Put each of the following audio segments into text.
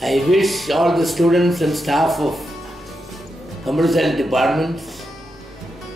I wish all the students and staff of computer science departments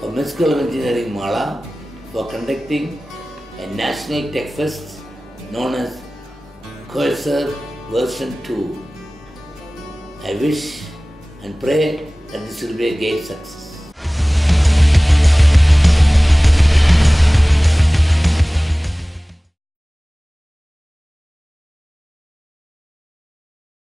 of MET Engineering Mala for conducting a national tech fest known as Quazer version 2. I wish and pray that this will be a great success.